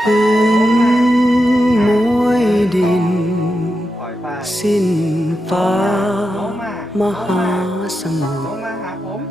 ถึงมวยดินปล่อยไปสิ้นฟ้าลงมามหาสมุลทรงมาหาผม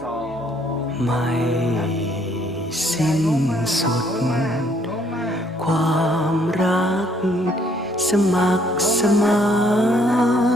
สองไม่สิ้นสุดลงมาลงมาความรักสมัครสมาน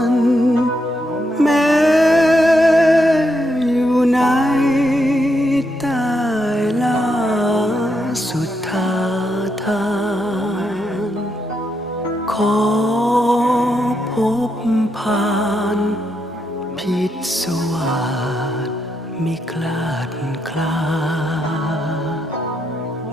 พบผ่านผิดสวัสดมิคลาดคลา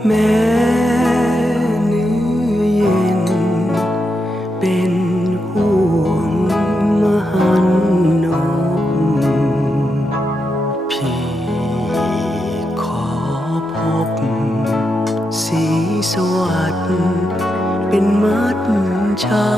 แม้เนื้อเย็น เป็นห่วงมหันนบพี่ขอพบสีสวัสดิ์เป็นมัด ช้า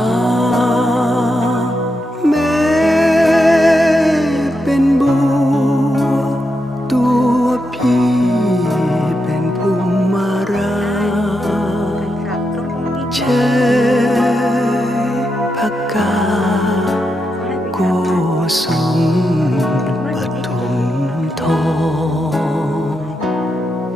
แม้เป็นบัวตัวพี่เป็นภูมิมาราเชยพักกาโกสม